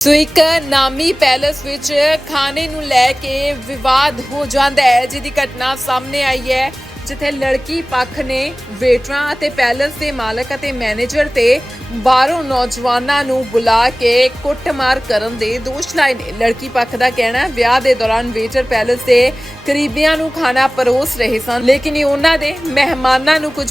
ਸੋ ਇੱਕ ਨਾਮੀ ਪੈਲਸ ਵਿੱਚ ਖਾਣੇ ਨੂੰ ਲੈ ਕੇ ਵਿਵਾਦ ਹੋ ਜਾਂਦਾ ਹੈ, ਜਿਹਦੀ ਘਟਨਾ ਸਾਹਮਣੇ ਆਈ ਹੈ, ਜਿੱਥੇ ਲੜਕੀ ਪੱਖ ਨੇ ਵੇਟਰਾਂ ਅਤੇ ਪੈਲਸ ਦੇ ਮਾਲਕ ਅਤੇ ਮੈਨੇਜਰ ਤੇ ਬਾਹਰੋਂ ਨੌਜਵਾਨਾਂ ਨੂੰ ਬੁਲਾ ਕੇ ਕੁੱਟਮਾਰ ਕਰਨ ਦੇ ਦੋਸ਼ ਲਾਏ ਨੇ। ਲੜਕੀ ਪੱਖ ਦਾ ਕਹਿਣਾ ਹੈ, ਵਿਆਹ ਦੇ ਦੌਰਾਨ ਵੇਟਰ ਪੈਲਸ ਦੇ ਕਰੀਬੀਆਂ ਨੂੰ ਖਾਣਾ ਪਰੋਸ ਰਹੇ ਸਨ, ਲੇਕਿਨ ਇਹ ਉਹਨਾਂ ਦੇ ਮਹਿਮਾਨਾਂ ਨੂੰ ਕੁਝ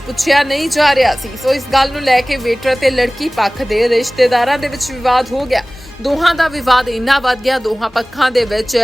ਪੁੱਛਿਆ ਨਹੀਂ ਜਾ ਰਿਹਾ ਸੀ। ਸੋ ਇਸ ਗੱਲ ਨੂੰ ਲੈ ਕੇ ਵੇਟਰ ਤੇ ਲੜਕੀ ਪੱਖ ਦੇ ਰਿਸ਼ਤੇਦਾਰਾਂ ਦੇ ਵਿੱਚ ਵਿਵਾਦ ਹੋ ਗਿਆ। ਦੋਹਾਂ ਦਾ ਵਿਵਾਦ ਇੰਨਾ ਵੱਧ ਗਿਆ, ਦੋਹਾਂ ਪੱਖਾਂ ਦੇ ਵਿੱਚ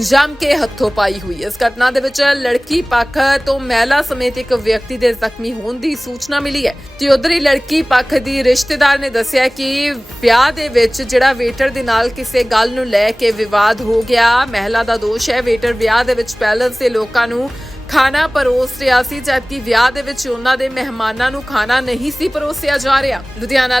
ਜੰਮ ਕੇ ਹੱਥੋਂ ਪਾਈ ਹੋਈ ਇਸ ਘਟਨਾ ਦੇ ਵਿੱਚ ਲੜਕੀ ਪੱਖ ਤੋਂ ਮਹਿਲਾ ਸਮੇਤ ਇੱਕ ਵਿਅਕਤੀ ਦੇ ਜ਼ਖਮੀ ਹੋਣ ਦੀ ਸੂਚਨਾ ਮਿਲੀ ਹੈ। ਤੇ ਉਧਰ ਹੀ ਲੜਕੀ ਪੱਖ ਦੀ ਰਿਸ਼ਤੇਦਾਰ ਨੇ ਦੱਸਿਆ ਕਿ ਵਿਆਹ ਦੇ ਵਿੱਚ ਜਿਹੜਾ ਵੇਟਰ ਦੇ ਨਾਲ ਕਿਸੇ ਗੱਲ ਨੂੰ ਲੈ ਕੇ ਵਿਵਾਦ ਹੋ ਗਿਆ, ਮਹਿਲਾ ਦਾ ਦੋਸ਼ ਹੈ। ਵੇਟਰ ਵਿਆਹ ਦੇ ਵਿੱਚ ਪੈਲਸ ਦੇ ਲੋਕਾਂ ਨੂੰ ਖਾਣਾ ਪਰੋਸ ਰਿਹਾ ਸੀ, ਜਦਕਿ ਵਿਆਹ ਦੇ ਵਿੱਚ ਉਹਨਾਂ ਦੇ ਮਹਿਮਾਨਾਂ ਨੂੰ ਖਾਣਾ ਨਹੀਂ ਸੀ ਪਰੋਸਿਆ ਜਾ ਰਿਹਾ। ਲੁਧਿਆਣਾ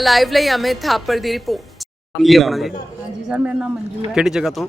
ਲਾਈਵ ਲਈ ਅਮਿਤ ਥਾਪਰ ਦੀ ਰਿਪੋਰਟ। ਆਪਣਾ ਜੀ ਹਾਂਜੀ ਸਰ ਮੇਰਾ ਨਾਮ ਮੰਜੂ ਹੈ। ਕਿਹੜੀ ਜਗ੍ਹਾ ਤੋਂ?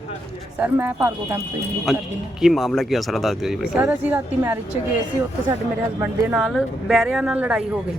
ਸਰ ਮੈਂ ਭਾਰਗੋ ਕੈਂਪ ਤੋਂ ਹੀ ਕਰਦੀ ਹਾਂ। ਕੀ ਮਾਮਲਾ ਕੀ ਅਸਰ ਦੱਸ ਦਿਓ ਜੀ ਸਰ ਅਸੀਂ ਰਾਤੀ ਮੈਰਿਜ 'ਚ ਗਏ ਸੀ ਉੱਥੇ ਸਾਡੇ ਮੇਰੇ ਹਸਬੰਡ ਦੇ ਨਾਲ ਬੈਰਿਆਂ ਨਾਲ ਲੜਾਈ ਹੋ ਗਈ।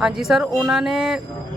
ਹਾਂਜੀ ਸਰ ਉਹਨਾਂ ਨੇ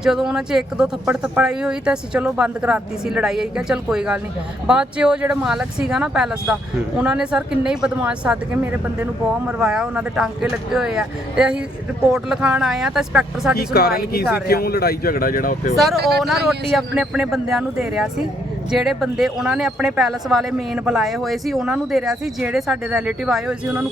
ਜਦੋਂ ਉਹਨਾਂ 'ਚ ਇੱਕ ਦੋ ਥੱਪੜ ਥੱਪੜਾਈ ਹੋਈ ਤਾਂ ਅਸੀਂ ਚਲੋ ਬੰਦ ਕਰਾਤੀ ਸੀ ਲੜਾਈ ਆਈ ਕਿਹਾ ਚਲ ਕੋਈ ਗੱਲ ਨਹੀਂ ਬਾਅਦ 'ਚ ਉਹ ਜਿਹੜਾ ਮਾਲਕ ਸੀਗਾ ਨਾ ਪੈਲਸ ਦਾ ਉਹਨਾਂ ਨੇ ਸਰ ਕਿੰਨੇ ਹੀ ਬਦਮਾਸ਼ ਸੱਦ ਕੇ ਮੇਰੇ ਬੰਦੇ ਨੂੰ ਬਹੁਤ ਮਰਵਾਇਆ ਉਹਨਾਂ ਦੇ ਟਾਂਕੇ ਲੱਗੇ ਹੋਏ ਆ ਤੇ ਅਸੀਂ ਰਿਪੋਰਟ ਲਿਖਾਣ ਆਏ ਆ ਤਾਂ ਇੰਸਪੈਕਟਰ ਸਾਡੀ ਕੀ ਸੁਣਵਾਈ ਨਹੀਂ ਕੀ ਕਰ ਰਿਹਾ। ਕਿਉਂ ਲੜਾਈ ਝਗੜਾ ਜਿਹੜਾ ਉੱਥੇ ਹੋਇਆ? ਸਰ ਉਹ ਨਾ ਰੋਟੀ ਆਪਣੇ ਆਪਣੇ ਬੰਦਿਆਂ ਨੂੰ ਦੇ ਰਿਹਾ ਸੀ। ਜਿਹੜੇ ਬੰਦੇ ਉਹਨਾਂ ਨੇ ਆਪਣੇ ਪੈਲਸ ਵਾਲੇ ਮੇਨ ਬੁਲਾਏ ਹੋਏ ਸੀ ਉਹਨਾਂ ਨੂੰ ਦੇ ਰਿਹਾ ਸੀ ਜਿਹੜੇ ਸਾਡੇ ਰਿਲੇਟਿਵ ਆਏ ਹੋਏ ਸੀ ਉਹਨਾਂ ਨੂੰ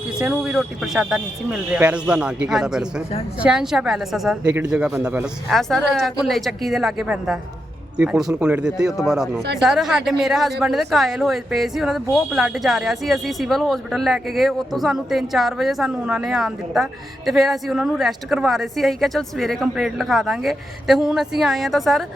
ਕਿਸੇ ਨੂੰ ਵੀ ਰੋਟੀ ਪ੍ਰਸ਼ਾਦਾ ਨਹੀਂ ਸੀ ਮਿਲ ਰਿਹਾ। ਪੈਰਿਸ ਦਾ ਨਾਂ ਕੀ ਕਿਹੜਾ ਪੈਰਿਸ ਹੈ? ਸ਼ਹਿਨਸ਼ਾਹ ਪੈਲਸ ਆ ਸਰ। ਇਹ ਕਿਹੜੀ ਜਗ੍ਹਾ ਪੈਂਦਾ ਪੈਲਸ? ਇਹ ਸਰ ਕੁੱਲੇ ਚੱਕੀ ਦੇ ਲਾਗੇ ਪੈਂਦਾ। ਹੈ। ਤੁਸੀਂ ਪੁਲਿਸ ਨੂੰ ਕੰਪਲੇਂਟ ਦਿੱਤੀ ਉਸ ਤੋਂ ਬਾਅਦ ਰਾਤ ਨੂੰ। ਸਰ ਸਾਡੇ ਮੇਰੇ ਹਸਬੰਡ ਦੇ ਕਾਇਲ ਹੋਏ ਪਏ ਸੀ ਉਹਨਾਂ ਦੇ ਬਹੁਤ ਬਲੱਡ ਜਾ ਰਿਹਾ ਸੀ। ਅਸੀਂ ਸਿਵਲ ਹਸਪੀਟਲ ਲੈ ਕੇ ਗਏ ਉੱਥੋਂ ਸਾਨੂੰ 3-4 ਵਜੇ ਸਾਨੂੰ ਉਹਨਾਂ ਨੇ ਆਣ ਦਿੱਤਾ ਤੇ ਫਿਰ ਅਸੀਂ ਉਹਨਾਂ ਨੂੰ ਰੈਸਟ ਕਰਵਾ ਰਹੇ ਸੀ। ਅਸੀਂ ਕਿਹਾ ਚਲ ਸਵੇਰੇ ਕੰਪਲੇਂਟ ਲਿਖਾ ਦਾਂਗੇ। ਤੇ ਹੁਣ ਅਸੀਂ ਆਏ ਆ ਤਾਂ ਸਰ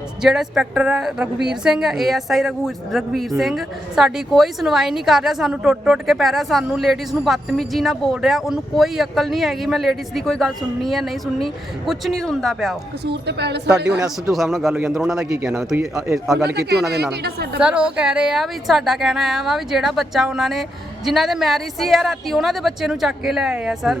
ਜਿਹੜਾ ਇੰਸਪੈਕਟਰ ਹੈ ਰਘਵੀਰ ਸਿੰਘ ਹੈ ਏਐਸਆਈ ਰਘਵੀਰ ਸਿੰਘ ਸਾਡੀ ਕੋਈ ਸੁਣਵਾਈ ਨਹੀਂ ਕਰ ਰਿਹਾ ਸਾਨੂੰ ਟੁੱਟ-ਟੁੱਟ ਕੇ ਪੈ ਰਿਹਾ ਸਾਨੂੰ ਲੇਡੀਜ਼ ਨੂੰ ਬਦਤਮੀਜ਼ੀ ਨਾਲ ਬੋਲ ਰਿਹਾ ਉਹਨੂੰ ਕੋਈ ਅਕਲ ਨਹੀਂ ਹੈਗੀ। ਮੈਂ ਲੇਡੀਜ਼ ਦੀ ਕੋਈ ਗੱਲ ਸੁਣਨੀ ਹੈ ਨਹੀਂ ਸੁਣਨੀ ਕੁਝ ਨਹੀਂ ਸੁਣਦਾ ਪਿਆ ਉਹ। ਤੁਹਾਡੀ ਹੁਣ ਐਸਐਚਓ ਸਾਹਿਬ ਨਾਲ ਗੱਲ ਹੋਈ ਅੰਦਰ ਉਹਨਾਂ ਦਾ ਕੀ ਕਹਿਣਾ ਤੁਸੀਂ ਆ- ਇਹ- ਆ ਗੱਲ ਕੀਤੀ ਉਹਨਾਂ ਦੇ ਨਾਲ? ਸਰ ਉਹ ਕਹਿ ਰਹੇ ਆ ਵੀ ਸਾਡਾ ਕਹਿਣਾ ਆ ਵਾ ਵੀ ਜਿਹੜਾ ਬੱਚਾ ਉਹਨਾਂ ਨੇ ਜਿਨ੍ਹਾਂ ਦੇ ਮੈਰਿਜ ਸੀ ਆ ਰਾਤੀ ਉਹਨਾਂ ਦੇ ਬੱਚੇ ਨੂੰ ਚੱਕ ਕੇ ਲਿਆਏ ਆ ਸਰ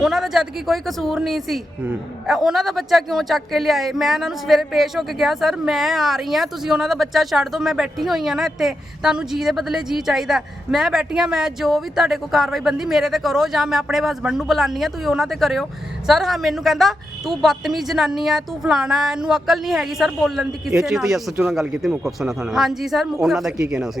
ਉਹਨਾਂ ਦਾ ਜਦ ਕਿ ਕੋਈ ਕਸੂਰ ਨਹੀਂ ਸੀ। ਹੂੰ। ਇਹ ਉਹਨਾਂ ਦਾ ਬੱਚਾ ਕਿਉਂ ਚੱਕ ਕੇ ਲਿਆਏ? ਮੈਂ ਇਹਨਾਂ ਨੂੰ ਸਵੇਰੇ ਪੇਸ਼ ਹੋ ਕੇ ਕਿਹਾ ਸਰ ਮੈਂ ਆ ਰਹੀ ਆ ਤੁਸੀਂ ਉਹਨਾਂ ਦਾ ਬੱਚਾ ਛੱਡ ਦਿਓ ਮੈਂ ਬੈਠੀ ਹੋਈ ਆ ਨਾ ਇੱਥੇ। ਤੁਹਾਨੂੰ ਜੀ ਦੇ ਬਦਲੇ ਜੀ ਚਾਹੀਦਾ। ਮੈਂ ਬੈਠੀ ਆ ਮੈਂ ਜੋ ਵੀ ਤੁਹਾਡੇ ਕੋਲ ਕਾਰਵਾਈ ਬੰਦੀ ਮੇਰੇ ਤੇ ਕਰੋ ਜਾਂ ਮੈਂ ਆਪਣੇ ਹਸਬੰਡ ਨੂੰ ਬੁਲਾਨੀ ਆ ਤੁਸੀਂ ਉਹਨਾਂ ਤੇ ਕਰਿਓ। ਸਰ ਹਾਂ ਮੈਨੂੰ ਕਹਿੰਦਾ ਤੂੰ ਬਦਤਮੀਜ਼ ਜਨਾਨੀ ਆ ਤੂੰ ਫਲਾਣਾ ਹੈ, ਇਹਨੂੰ ਅਕਲ ਨਹੀਂ ਹੈਗੀ ਸਰ ਬੋਲਣ ਦੀ ਕਿਸੇ ਤੁਸੀਂ ਵੀ। ਐਸਐਚਓ ਨਾਲ ਗੱਲ ਕੀਤੀ ਮੁੱਖ ਅਫਸਰ ਨਾਲ ਥਾਣੇ ਨਾਲ? ਹਾਂਜੀ ਸਰ ਮੁੱਖ ਉਹਨਾਂ ਦਾ ਕੀ ਕਹਿਣਾ ਸੀ?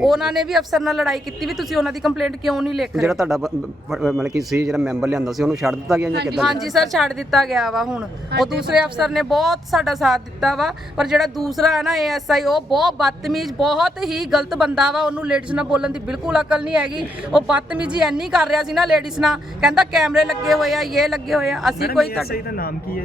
ਉਹਨਾਂ ਨੇ ਵੀ ਅਫਸਰ ਨਾਲ ਲੜਾਈ ਕੀਤੀ ਵੀ ਤੁਸੀਂ ਉਹਨਾਂ ਦੀ ਕੰਪਲੇਂਟ ਕਿਉਂ ਨਹੀਂ ਲਿਖ ਰਹੇ? ਜਿਹੜਾ ਤੁਹਾਡਾ ਬ- ਬ- ਮਤਲਬ ਕਿ ਸੀ ਜਿਹੜਾ ਮੈਂਬਰ ਲਿਆਂਦਾ ਸੀ ਉਹਨੂੰ ਛੱਡ ਦਿੱਤਾ ਗਿਆ ਜਾਂ ਕਿੱਦਾਂ? ਹਾਂਜੀ ਸਰ ਛੱਡ ਦਿੱਤਾ ਗਿਆ ਵਾ ਹੁਣ। ਉਹ ਦੂਸਰੇ ਅਫਸਰ ਨੇ ਬਹੁਤ ਸਾਡਾ ਸਾਥ ਦਿੱਤਾ ਵਾ ਪਰ ਜਿਹੜਾ ਦੂਸਰਾ ਹੈ ਨਾ ਏਐਸਆਈ ਉਹ ਬਹੁਤ ਬਦਤਮੀਜ਼ ਬਹੁਤ ਹੀ ਗਲਤ ਬੰਦਾ ਵਾ। ਉਹਨੂੰ ਲੇਡੀਜ਼ ਨਾਲ ਬੋਲਣ ਦੀ ਬਿਲਕੁਲ ਅਕਲ ਨਹੀਂ ਹੈਗੀ। ਉਹ ਬਦਤਮੀਜ਼ੀ ਇੰਨੀ ਕਰ ਰਿਹਾ ਸੀ ਨਾ ਲੇਡੀਜ਼ ਨਾਲ। ਕਹਿੰਦਾ ਕੈਮਰੇ ਲੱਗੇ ਹੋਏ ਆ ਇਹ ਲੱਗੇ ਹੋਏ ਆ। ਅਸੀਂ ਕੋਈ ਸਹੀ ਦਾ ਨਾਮ ਕੀ ਹੈ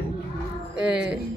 ਜੀ?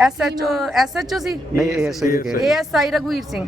ਐਸਐਚਓ ਐਸਐਚਓ ਸੀ? ਨਹੀਂ ਇਹ ਸਹੀ ਕਹਿ ਰਹੇ ਏਐਸਆਈ ਰਘਵੀਰ ਸਿੰਘ।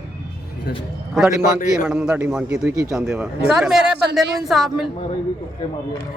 ਤੁਹਾਡੀ ਮੰਗ ਕੀ ਹੈ ਮੈਡਮ? ਤੁਹਾਡੀ ਮੰਗ ਕੀ ਤੁਸੀਂ ਕੀ ਚਾਹੁੰਦੇ ਹੋ? ਸਰ ਮੇਰੇ ਬੰਦੇ ਨੂੰ ਇਨਸਾਫ ਮਿਲ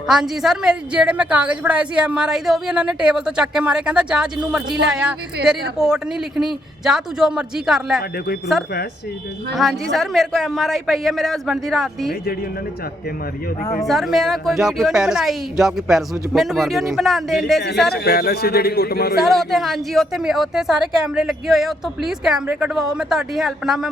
ਹਾਂਜੀ ਸਰ ਮੇਰੇ ਜਿਹੜੇ ਮੈਂ ਕਾਗਜ਼ ਫੜਾਏ ਸੀ ਐਮਆਰਆਈ ਦੇ ਉਹ ਵੀ ਇਹਨਾਂ ਨੇ ਟੇਬਲ ਤੋਂ ਚੱਕ ਕੇ ਮਾਰੇ। ਕਹਿੰਦਾ ਜਾ ਜਿੰਨੂੰ ਮਰਜ਼ੀ ਲੈ ਆ ਤੇਰੀ ਰਿਪੋਰਟ ਨਹੀਂ ਲਿਖਣੀ। ਜਾ ਤੂੰ ਜੋ ਮਰਜ਼ੀ ਕਰ ਲੈ। ਤੁਹਾਡੇ ਕੋਈ ਸਰ ਪ੍ਰੂਫ ਹੈ ਇਸ ਚੀਜ਼ ਦਾ ਜੀ? ਹਾਂਜੀ ਸਰ ਮੇਰੇ ਕੋਲ ਐਮਆਰਆਈ ਪਈ ਹੈ ਮੇਰੇ ਹਸਬੰਡ ਦੀ ਰਾਤ ਦੀ। ਨਹੀਂ ਜਿਹੜੀ ਉਹਨਾਂ ਨੇ ਚੱਕ ਕੇ ਮਾਰੀ ਹੈ ਉਹਦੀ ਕੋਈ ਸਰ ਮੇਰਾ ਕੋਈ ਜਾਂ ਵੀਡੀਓ ਨਹੀਂ ਪੈਰਿਸ ਬਣਾਈ। ਜਾਂ ਕੋਈ ਪੈਰਿਸ ਵਿੱਚ ਕੁੱਟ ਮੈਨੂੰ ਮਾਰ ਵੀਡੀਓ ਨਹੀਂ ਬਣਾਉਣ ਦੇਂਦੇ ਸੀ ਸਰ। ਪੈਲਸ 'ਚ ਜਿਹੜੀ ਕੁੱਟਮਾਰ ਸਰ ਉੱਥੇ ਹਾਂਜੀ ਉੱਥੇ ਮੇ- ਉੱਥੇ ਸਾਰੇ ਕੈਮਰੇ ਲੱਗੇ ਹੋਏ ਆ। ਉੱਥੋਂ ਪਲੀਜ਼ ਕੈਮਰੇ ਕਢਵਾਓ ਮੈਂ ਤੁਹਾਡੀ ਹੈਲਪ ਨਾਲ ਮੈਂ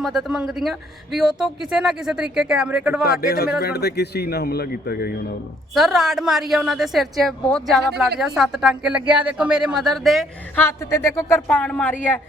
ਮਦਦ ਮੰਗਦੀ ਆ ਵੀ ਉੱਥੋਂ ਕਿਸੇ ਨਾ ਕਿਸੇ ਤਰੀਕੇ ਕੈਮਰੇ ਕਢਵਾ ਕੇ ਤੇ ਮੇਰਾ ਹਸਬੰਡ ਤੇ ਕਿਸ ਚੀਜ਼ ਨਾਲ ਹਮਲਾ ਕੀਤਾ ਗਿਆ ਜੀ ਉਹਨਾਂ ਵੱਲੋਂ? ਸਰ ਰਾਡ ਮਾਰੀ ਆ ਉਹਨਾਂ ਦੇ ਸਿਰ 'ਚ ਬਹੁਤ ਜ਼ਿਆਦਾ ਬਲੱਡ ਜਾ ਸੱਤ ਟਾਂਕੇ ਲੱਗਿਆ ਦੇਖੋ ਮੇਰੇ ਮਦਰ ਦੇ ਹੱਥ ਤੇ ਦੇਖੋ ਕਿਰਪਾਨ ਮਾਰੀ ਹੈ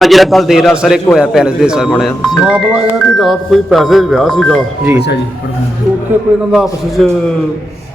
ਜਿਹੜਾ ਕੱਲ ਦੇਰ ਰਾਤ ਸਰ ਇੱਕ ਹੋਇਆ ਪੈਰਿਸ ਦੇ ਸਰ ਬਣਿਆ। ਮਾਮਲਾ ਇਹ ਕਿ ਰਾਤ ਕੋਈ ਪੈਸੇ ਵਿਆਹ ਸੀਗਾ। ਜੀ ਅੱਛਾ ਜੀ। ਉੱਥੇ ਕੋਈ ਇਹਨਾਂ ਦਾ ਆਪਸ ਵਿੱਚ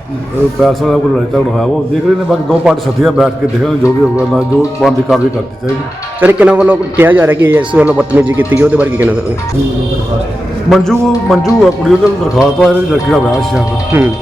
ਪੈਸੇ ਵਾਲਾ ਕੋਈ ਲੜਾਈ ਝਗੜਾ ਹੋਇਆ ਉਹ ਦੇਖ ਰਹੇ ਨੇ ਬਾਕੀ ਦੋ ਪਾਰਟੀ ਸੱਦੀਆਂ ਬੈਠ ਕੇ ਦੇਖਣ ਜੋ ਵੀ ਹੋਊਗਾ ਨਾ ਜੋ ਬੰਦੀ ਕਾਰਵਾਈ ਕਰਦੀ ਚਾਹੀਦੀ। ਸਰ ਕਿਨਾਂ ਵੱਲੋਂ ਕਿਹਾ ਜਾ ਰਿਹਾ ਕਿ ਇਸ ਵੱਲੋਂ ਬਦਤਮੀਜ਼ੀ ਕੀਤੀ ਗਈ ਉਹਦੇ ਬਾਰੇ ਕੀ ਕਹਿਣਾ ਸਰ ਮੰਜੂ ਮੰਜੂ ਆ ਕੁੜੀ ਉਹਦੇ ਦਰਖਾਸਤ ਆ ਇਹਦੀ ਲੜਕੀ ਦਾ ਵਿਆਹ ਸ਼ਾਇਦ।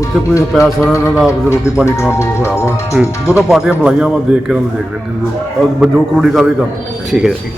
ਉੱਥੇ ਕੋਈ ਪੈਸੇ ਇਹਨਾਂ ਦਾ ਆਪਸ ਰੋਟੀ ਪਾਣੀ ਖਾਣ ਤੋਂ ਹੋਇਆ ਵਾ। ਦੋ ਤਾਂ ਪਾਰਟੀਆਂ ਬੁਲਾਈਆਂ ਵਾ ਦੇਖ ਕੇ ਇਹਨਾਂ ਨੂੰ ਦੇਖ ਰਹੇ ਨੇ ਜੋ। ਜੋ ਕਾਰਵਾਈ ਕਰਦੀ ਠੀਕ ਹੈ। ਜੀ